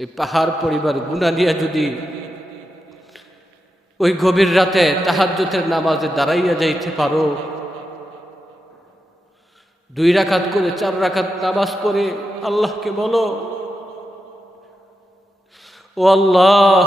এই পাহাড় পরিবার গুণা নিয়ে যদি ওই গভীর রাতে তাহাজ্যতের নামাজে দাঁড়াইয়া যাইতে পারো, দুই রাখাত করে চার রাখাত নামাজ পড়ে আল্লাহকে বলো, ও আল্লাহ,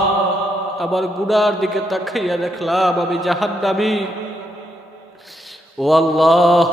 আমার গুনার দিকে তাকাইয়া দেখলাম, আমি জাহান্নামী। ও আল্লাহ,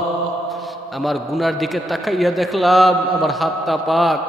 আমার গুনার দিকে তাকাইয়া দেখলাম, আমার হাতটা পাক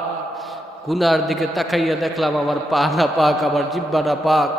গুনার দিকে তাকাইয়া দেখলাম আমার পা না পাক, আমার জিব্বা না পাক।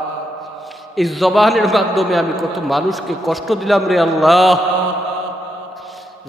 এই জবানের মাধ্যমে আমি কত মানুষকে কষ্ট দিলাম রে আল্লাহ।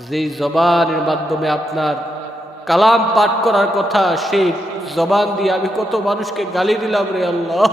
যেই জবানের মাধ্যমে আপনার কালাম পাঠ করার কথা, সেই জবান দিয়ে আমি কত মানুষকে গালি দিলাম রে আল্লাহ।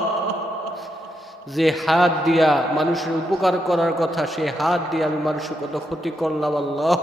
যে হাত দিয়া মানুষের উপকার করার কথা সেই হাত দিয়ে আমি মানুষের কত ক্ষতি করলাম আল্লাহ।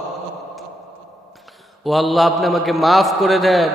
ও আল্লাহ, আপনি আমাকে মাফ করে দেন।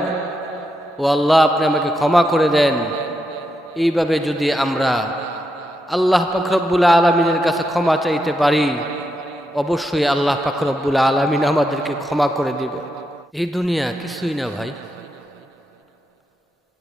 ও আল্লাহ, আপনি আমাকে ক্ষমা করে দেন। এইভাবে যদি আমরা আল্লাহ পাখরব্বুল আলমিনের কাছে ক্ষমা চাইতে পারি, অবশ্যই আল্লাহ পাখরব্বুল আলমিন আমাদেরকে ক্ষমা করে দিবে এই দুনিয়া কিছুই না ভাই।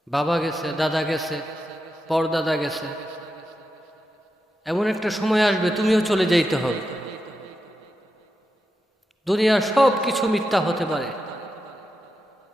বাবা গেছে, দাদা গেছে, পরদাদা গেছে। এমন একটা সময় আসবে, তুমিও চলে যাইতে হবে। দুনিয়ার সব কিছু মিথ্যা হতে পারে।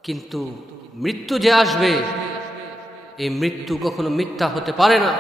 কিন্তু মৃত্যু যে আসবে, এই মৃত্যু কখনো মিথ্যা হতে পারে না।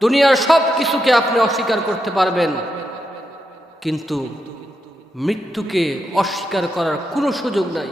দুনিয়ার সব কিছুকে আপনি অস্বীকার করতে পারবেন, কিন্তু মৃত্যুকে অস্বীকার করার কোনো সুযোগ নাই।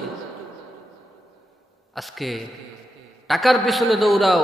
আজকে টাকার পিছনে দৌড়াও,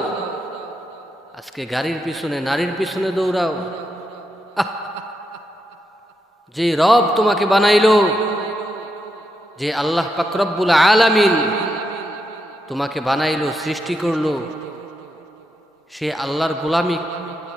আজকে গাড়ির পিছনে, নারীর পিছনে দৌড়াও! যে রব তোমাকে বানাইলো যে আল্লাহ পাকরব্বুল আলামিন তোমাকে বানাইলো, সৃষ্টি করল, সে আল্লাহর গোলামি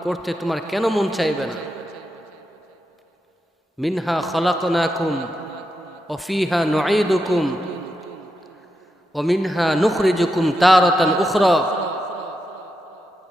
করতে তোমার কেন মন চাইবে না? মিনহা খলাকনাকুম অফিহা নঈদুকুম ও মিনহা নুখরিজুকুম তারতান উখরা।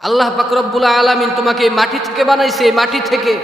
আল্লাহ পাকরব্বুল আলামিন তোমাকে মাটি থেকে বানাইছে মাটি থেকে।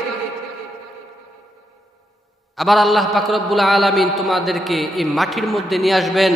আবার আল্লাহ পাকরব্বুল আলামিন তোমাদেরকে এই মাটির মধ্যে নিয়ে আসবেন।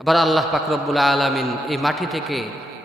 আবার আল্লাহ পাকরব্বুল আলামিন এই মাটি থেকে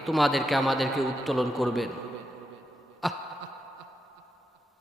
তোমাদেরকে আমাদেরকে উত্তোলন করবেন!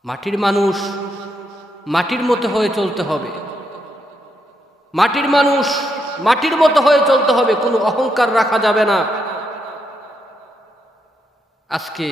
মাটির মানুষ মাটির মতো হয়ে চলতে হবে। মাটির মানুষ মাটির মতো হয়ে চলতে হবে, কোনো অহংকার রাখা যাবে না। আজকে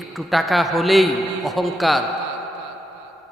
একটু টাকা হলেই অহংকার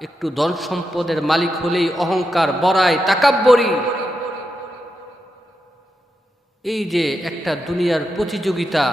একটু ধন সম্পদের মালিক হলেই অহংকার, বড়াই, তাকাব্বরি। এই যে একটা দুনিয়ার প্রতিযোগিতা,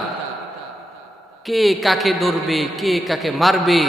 কে কাকে ধরবে, কে কাকে মারবে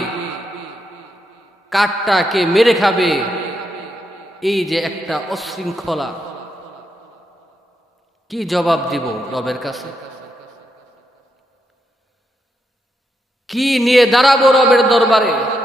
কাঠটা কে মেরে খাবে, এই যে একটা অশৃঙ্খলা। কি জবাব দিব রবের কাছে? কি নিয়ে দাঁড়াবো রবের দরবারে?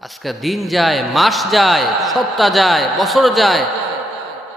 আজকে দিন যায়, মাস যায়, সপ্তাহ যায়, বছর যায়।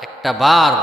একটা বার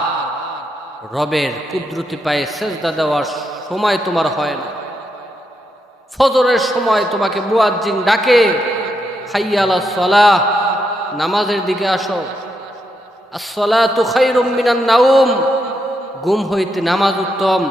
রবের কুদরতি পায়ে সেজদা দেওয়ার সময় তোমার হয় না। ফজরের সময় তোমাকে মুয়াজ্জিন ডাকে খাইয়ালা সলাহ, নামাজের দিকে আসো। আসলা তু খাইরুম মিনান নাউম গুম হইতে নামাজ উত্তম।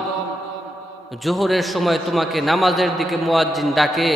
জোহরের সময় তোমাকে নামাজের দিকে মুয়াজ্জিন ডাকে।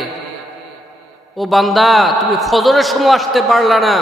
ও বান্দা, তুমি ফজরের সময় আসতে পারলা না।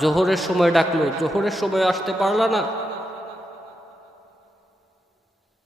জোহরের সময় ডাকলো, জোহরের সময় আসতে পারলা না।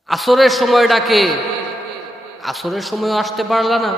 আসরের সময় ডাকে, আসরের সময় আসতে পারলা না।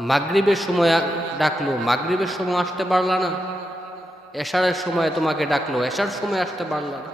মাগরিবের সময় ডাকলো, মাগরিবের সময় আসতে পারলা না। এশারের সময় তোমাকে ডাকলো, এশার সময় আসতে পারলা না।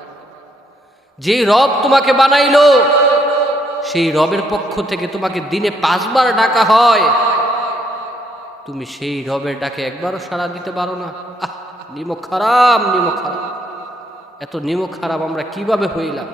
যেই রব তোমাকে বানাইলো, সেই রবের পক্ষ থেকে তোমাকে দিনে পাঁচবার ডাকা হয়। তুমি সেই রবের ডাকে একবারও সাড়া দিতে পারো না। আহ খারাপ, নিমক খারাপ। এত নিমক খারাপ আমরা কীভাবে হইলাম?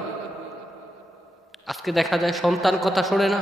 আজকে দেখা যায় সন্তান কথা শোনে না,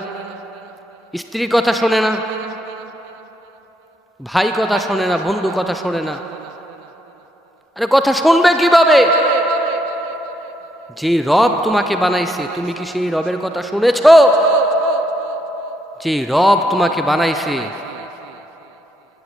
স্ত্রী কথা শোনে না, ভাই কথা শোনে না, বন্ধু কথা শোনে না। আরে কথা শুনবে কীভাবে? যে রব তোমাকে বানাইছে, তুমি কি সেই রবের কথা শুনেছ? যে রব তোমাকে বানাইছে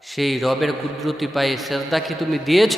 সেই রবের কুদরতি পায়ে সেজদা কি তুমি দিয়েছ?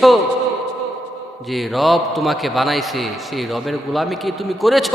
যে রব তোমাকে বানাইছে, সেই রবের গোলামি কি তুমি করেছ?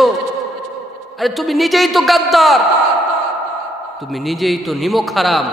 আরে তুমি নিজেই তো গাদ্দার, তুমি নিজেই তো নিমক হারাম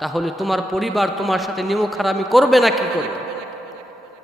তাহলে তোমার পরিবার তোমার সাথে নিমক হারামি করবে না কি করে?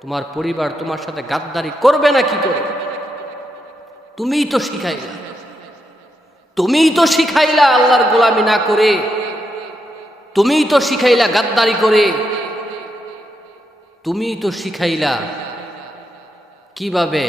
তোমার পরিবার তোমার সাথে গাদ্দারি করবে না কি করে? তুমিই তো শিখাইলা। তুমিই তো শিখাইলা আল্লাহর গোলামি না করে তুমিই তো শিখাইলা গাদ্দারি করে। তুমিই তো শিখাইলা কীভাবে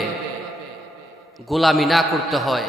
গোলামি না করতে হয়,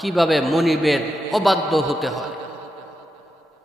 কীভাবে মনিবের অবাধ্য হতে হয়।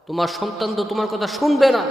তোমার সন্তান তো তোমার কথা শুনবে না,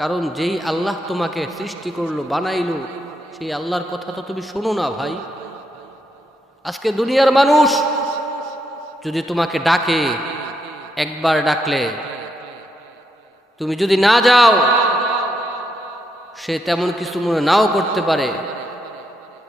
কারণ যেই আল্লাহ তোমাকে সৃষ্টি করল, বানাইলো, সেই আল্লাহর কথা তো তুমি শোনো না ভাই। আজকে দুনিয়ার মানুষ যদি তোমাকে ডাকে, একবার ডাকলে তুমি যদি না যাও, সে তেমন কিছু মনে নাও করতে পারে।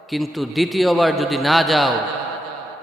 কিন্তু দ্বিতীয়বার যদি না যাও,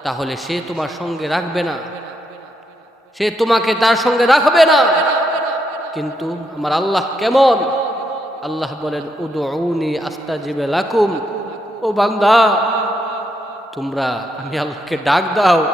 তাহলে সে তোমার সঙ্গে রাখবে না। সে তোমাকে তার সঙ্গে রাখবে না। কিন্তু আমার আল্লাহ কেমন? আল্লাহ বলেন উদৌনি আস্তা জিবে লাকুম। ও বান্দা, তোমরা আমি আল্লাহকে ডাক দাও।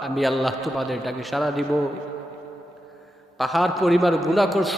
আমি আল্লাহ তোমাদের ডাকে সাড়া দিব। পাহাড় পরিমাণ গুণা করছ?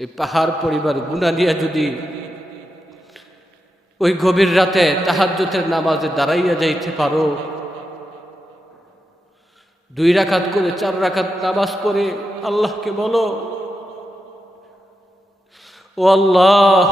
এই পাহাড় পরিবার গুণা নিয়ে যদি ওই গভীর রাতে তাহাজ্যতের নামাজে দাঁড়াইয়া যাইতে পারো, দুই রাখাত করে চার রাখাত নামাজ পড়ে আল্লাহকে বলো, ও আল্লাহ,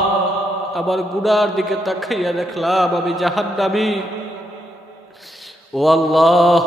আমার গুনার দিকে তাকাইয়া দেখলাম আমি জাহান্নামি। ও আল্লাহ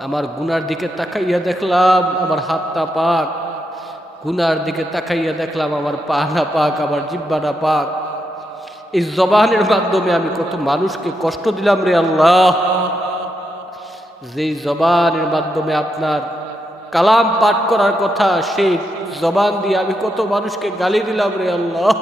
আমার গুনার দিকে তাকাইয়া দেখলাম, আমার হাতটা পাক। গুনার দিকে তাকাইয়া দেখলাম, আমার পা না পাক, আমার জিব্বা না পাক। এই জবানের মাধ্যমে আমি কত মানুষকে কষ্ট দিলাম রে আল্লাহ। যেই জবানের মাধ্যমে আপনার কালাম পাঠ করার কথা, সেই জবান দিয়ে আমি কত মানুষকে গালি দিলাম রে আল্লাহ।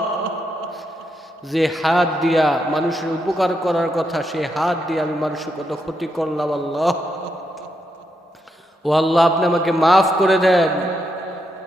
যে হাত দিয়া মানুষের উপকার করার কথা, সেই হাত দিয়ে আমি মানুষের কত ক্ষতি করলাম আল্লাহ। ও আল্লাহ, আপনি আমাকে মাফ করে দেন।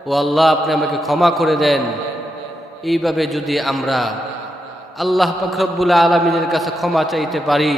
ও আল্লাহ, আপনি আমাকে ক্ষমা করে দেন। এইভাবে যদি আমরা আল্লাহ পাখরব্বুল আলমিনের কাছে ক্ষমা চাইতে পারি,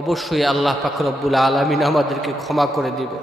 অবশ্যই আল্লাহ পাখরব্বুল আলমিন আমাদেরকে ক্ষমা করে দিবে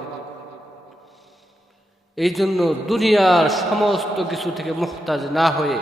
এই জন্য দুনিয়ার সমস্ত কিছু থেকে মুহতাজ না হয়ে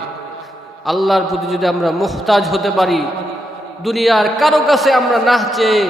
আল্লাহর প্রতি যদি আমরা মুহতাজ হতে পারি, দুনিয়ার কারও কাছে আমরা না চেয়ে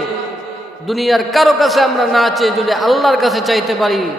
দুনিয়ার কারও কাছে আমরা না চেয়ে যদি আল্লাহর কাছে চাইতে পারি,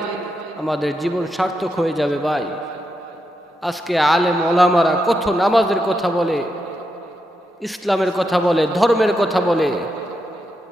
আমাদের জীবন সার্থক হয়ে যাবে ভাই। আজকে আলেম ওলামারা কত নামাজের কথা বলে, ইসলামের কথা বলে, ধর্মের কথা বলে,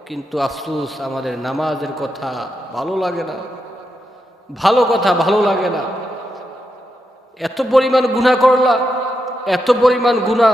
কিন্তু আফসুস, আমাদের নামাজের কথা ভালো লাগে না। ভালো কথা ভালো লাগে না। এত পরিমাণ গুণা করলা, এত পরিমাণ গুণা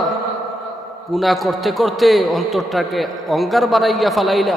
গুণা করতে করতে অন্তরটাকে অঙ্গার বানাইয়া ফালাইলা।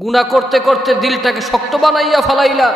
গুণা করতে করতে দিলটাকে শক্ত বানাইয়া ফালাইলা।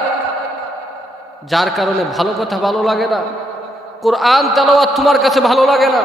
যার কারণে ভালো কথা ভালো লাগে না। কোরআন, তেলাওয়াত তোমার কাছে ভালো লাগে না।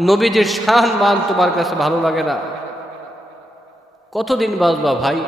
নবীজির শান, মান তোমার কাছে ভালো লাগে না। কতদিন বাঁচবা ভাই?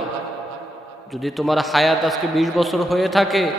যদি তোমার হায়াত আজকে বিশ বছর হয়ে থাকে,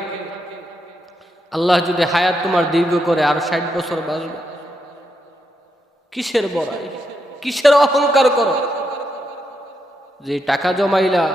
আল্লাহ যদি হায়াত তোমার দীর্ঘ করে আর ষাট বছর বাঁচবে। কিসের বড়াই? কিসের অহংকার করো? যে টাকা জমাইলা,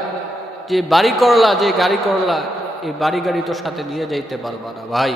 যে বাড়ি করলা, যে গাড়ি করলা, এই বাড়ি গাড়ি তো সাথে নিয়ে যাইতে পারবা না ভাই।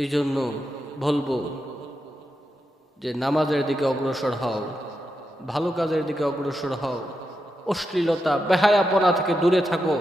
এই জন্য বলব যে নামাজের দিকে অগ্রসর হও, ভালো কাজের দিকে অগ্রসর হও, অশ্লীলতা, বেহায়াপনা থেকে দূরে থাকো।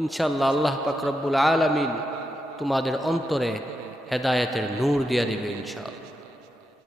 ইনশাল্লাহ আল্লাহ পাকরব্বুল আলামিন তোমাদের অন্তরে হেদায়েতের নূর দিয়া দিবে ইনশাআল্লাহ।